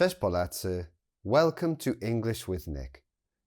Cześć Polacy, welcome to English with Nick.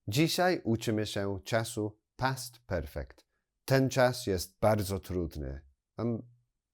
Dzisiaj uczymy się czasu past perfect. Ten czas jest bardzo trudny, um,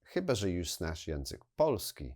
chyba że już znasz język polski.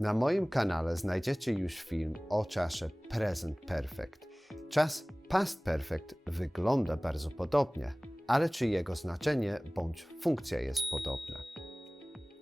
Na moim kanale znajdziecie już film o czasie present perfect. Czas past perfect wygląda bardzo podobnie, ale czy jego znaczenie bądź funkcja jest podobna?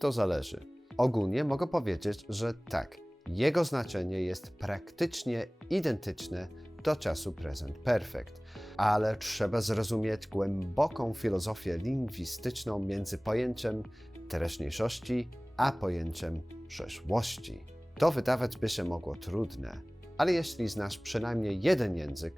To zależy. Ogólnie mogę powiedzieć, że tak, jego znaczenie jest praktycznie identyczne do czasu present perfect, ale trzeba zrozumieć głęboką filozofię lingwistyczną między pojęciem teraźniejszości a pojęciem przeszłości. To wydawać by się mogło trudne, ale jeśli znasz przynajmniej jeden język,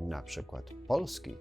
na przykład polski,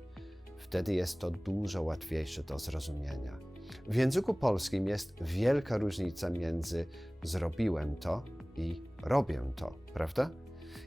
wtedy jest to dużo łatwiejsze do zrozumienia. W języku polskim jest wielka różnica między zrobiłem to i robię to, prawda?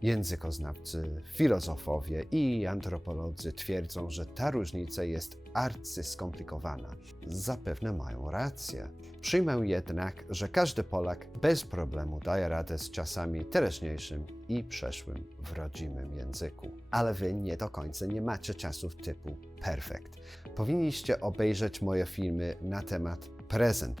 Językoznawcy, filozofowie i antropolodzy twierdzą, że ta różnica jest arcyskomplikowana. Zapewne mają rację. Przyjmę jednak, że każdy Polak bez problemu daje radę z czasami teraźniejszym i przeszłym w rodzimym języku. Ale wy nie do końca nie macie czasów typu perfect. Powinniście obejrzeć moje filmy na temat present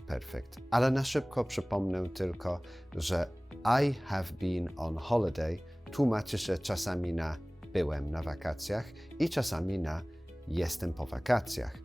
perfect, ale na szybko przypomnę tylko, że I have been on holiday tłumaczy się czasami na byłem na wakacjach i czasami na jestem po wakacjach.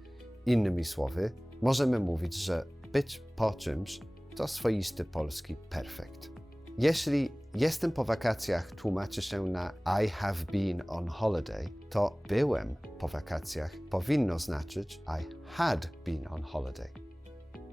Innymi słowy, możemy mówić, że być po czymś to swoisty polski perfekt. Jeśli jestem po wakacjach tłumaczy się na I have been on holiday, to byłem po wakacjach powinno znaczyć I had been on holiday.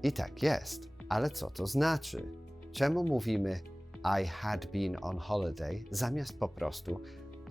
I tak jest, ale co to znaczy? Czemu mówimy I had been on holiday zamiast po prostu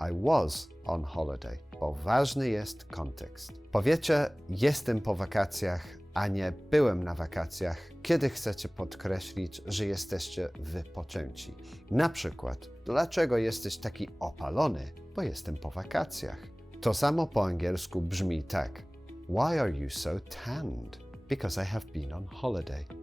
I was on holiday? Bo ważny jest kontekst. Powiecie jestem po wakacjach, a nie byłem na wakacjach, kiedy chcecie podkreślić, że jesteście wypoczęci. Na przykład, dlaczego jesteś taki opalony? Bo jestem po wakacjach. To samo po angielsku brzmi tak: Why are you so tanned? Because I have been on holiday.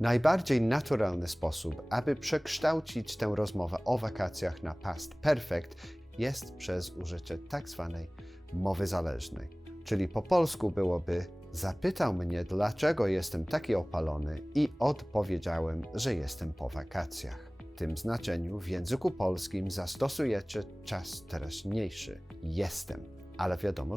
Najbardziej naturalny sposób, aby przekształcić tę rozmowę o wakacjach na past perfect, jest przez użycie tak zwanej mowy zależnej. Czyli po polsku byłoby zapytał mnie, dlaczego jestem taki opalony i odpowiedziałem, że jestem po wakacjach. W tym znaczeniu w języku polskim zastosujecie czas teraźniejszy jestem, ale wiadomo,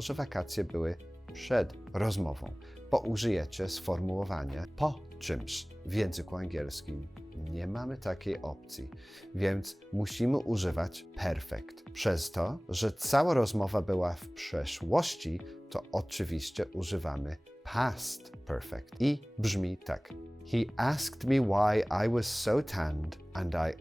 że wakacje były przed rozmową, bo użyjecie sformułowania po czymś. W języku angielskim nie mamy takiej opcji, więc musimy używać perfect. Przez to, że cała rozmowa była w przeszłości, to oczywiście używamy past perfect i brzmi tak. He asked me why I was so tanned and I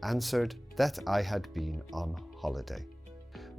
answered that I had been on holiday.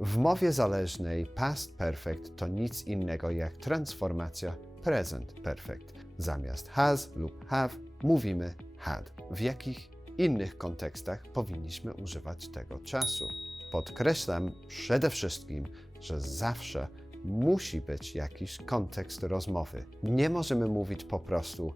W mowie zależnej past perfect to nic innego jak transformacja present perfect. Zamiast has lub have mówimy had. W jakich innych kontekstach powinniśmy używać tego czasu? Podkreślam przede wszystkim, że zawsze musi być jakiś kontekst rozmowy. Nie możemy mówić po prostu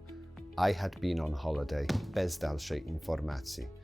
I had been on holiday bez dalszej informacji.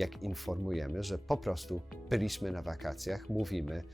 Jak informujemy, że po prostu byliśmy na wakacjach, mówimy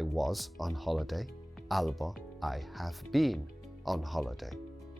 I was on holiday albo I have been on holiday.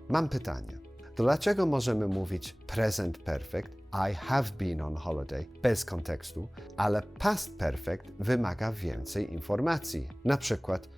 Mam pytanie. Dlaczego możemy mówić present perfect I have been on holiday bez kontekstu, ale past perfect wymaga więcej informacji? Na przykład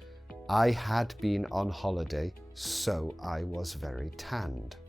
I had been on holiday, so I was very tanned.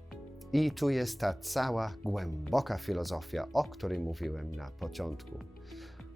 I tu jest ta cała głęboka filozofia, o której mówiłem na początku.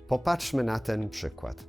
Popatrzmy na ten przykład.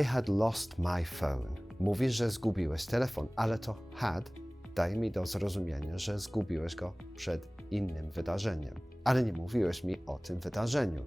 I had lost my phone. Mówisz, że zgubiłeś telefon, ale to had daje mi do zrozumienia, że zgubiłeś go przed innym wydarzeniem. Ale nie mówiłeś mi o tym wydarzeniu.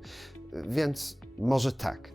Więc może tak.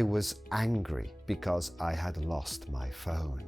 I was angry because I had lost my phone.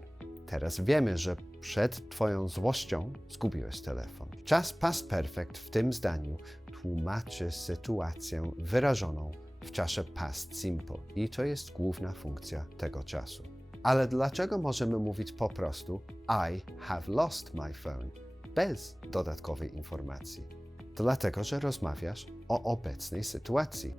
Teraz wiemy, że przed Twoją złością zgubiłeś telefon. Czas past perfect w tym zdaniu tłumaczy sytuację wyrażoną w czasie past simple i to jest główna funkcja tego czasu. Ale dlaczego możemy mówić po prostu I have lost my phone bez dodatkowej informacji? dlatego że rozmawiasz o obecnej sytuacji.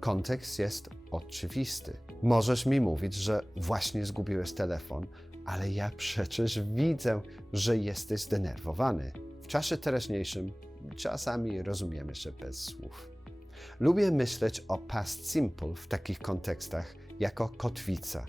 Kontekst jest oczywisty. Możesz mi mówić, że właśnie zgubiłeś telefon, ale ja przecież widzę, że jesteś zdenerwowany. W czasie teraźniejszym czasami rozumiemy się bez słów. Lubię myśleć o past simple w takich kontekstach jako kotwica.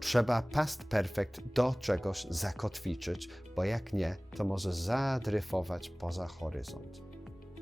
Trzeba past perfect do czegoś zakotwiczyć, bo jak nie, to może zadryfować poza horyzont.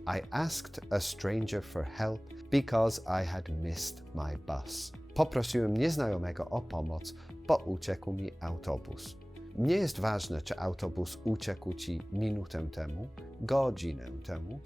I asked a stranger for help because I had missed my bus. Poprosiłem nieznajomego o pomoc, bo uciekł mi autobus. Nie jest ważne, czy autobus uciekł ci minutę temu, godzinę temu,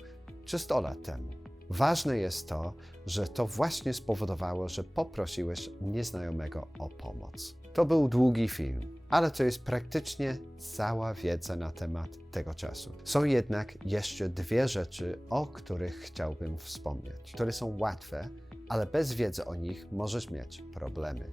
czy 100 lat temu. Ważne jest to, że to właśnie spowodowało, że poprosiłeś nieznajomego o pomoc. To był długi film, ale to jest praktycznie cała wiedza na temat tego czasu. Są jednak jeszcze dwie rzeczy, o których chciałbym wspomnieć, które są łatwe, ale bez wiedzy o nich możesz mieć problemy.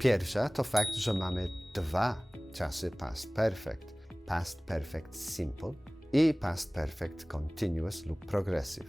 Pierwsza to fakt, że mamy dwa czasy past perfect. Past perfect simple i past perfect continuous lub progressive.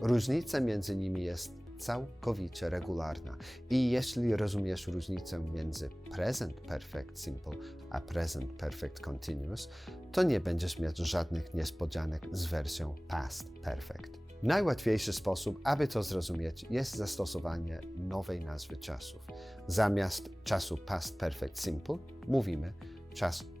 Różnica między nimi jest całkowicie regularna. I jeśli rozumiesz różnicę między present perfect simple a present perfect continuous, to nie będziesz mieć żadnych niespodzianek z wersją past perfect. Najłatwiejszy sposób, aby to zrozumieć, jest zastosowanie nowej nazwy czasów. Zamiast czasu past perfect simple mówimy czas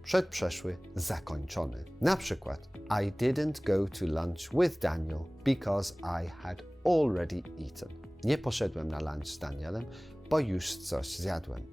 przedprzeszły zakończony. Na przykład I didn't go to lunch with Daniel because I had already eaten. Nie poszedłem na lunch z Danielem, bo już coś zjadłem.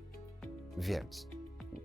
Więc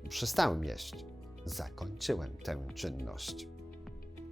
przestałem jeść. Zakończyłem tę czynność.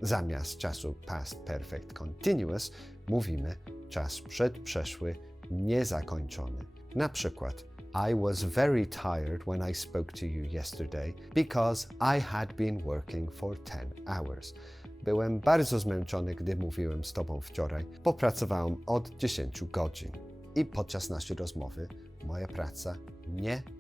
Zamiast czasu past perfect continuous mówimy czas przedprzeszły niezakończony. Na przykład I was very tired when I spoke to you yesterday because I had been working for 10 hours. Byłem bardzo zmęczony, gdy mówiłem z Tobą wczoraj. Popracowałem od 10 godzin. I podczas naszej rozmowy moja praca nie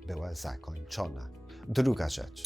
była zakończona. Druga rzecz.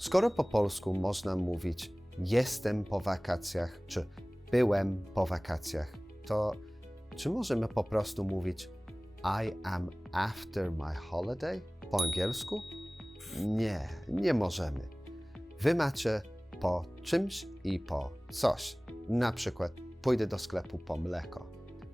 Skoro po polsku można mówić jestem po wakacjach, czy byłem po wakacjach, to czy możemy po prostu mówić I am after my holiday po angielsku? Nie, nie możemy. Wy macie po czymś i po coś. Na przykład pójdę do sklepu po mleko.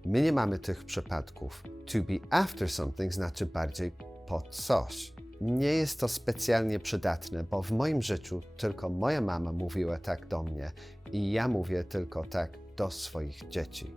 My nie mamy tych przypadków. To be after something znaczy bardziej po coś. Nie jest to specjalnie przydatne, bo w moim życiu tylko moja mama mówiła tak do mnie i ja mówię tylko tak do swoich dzieci.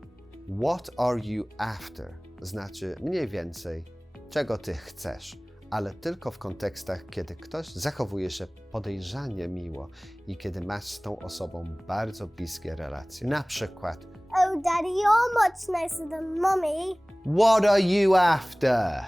What are you after? Znaczy mniej więcej, czego ty chcesz, ale tylko w kontekstach, kiedy ktoś zachowuje się podejrzanie miło i kiedy masz z tą osobą bardzo bliskie relacje. Na przykład, Oh, Daddy, you're much nicer than Mummy. What are you after?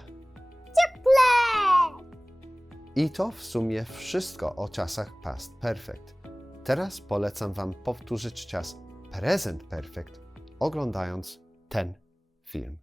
Play! I to w sumie wszystko o czasach past perfect. Teraz polecam Wam powtórzyć czas present perfect, oglądając ten film.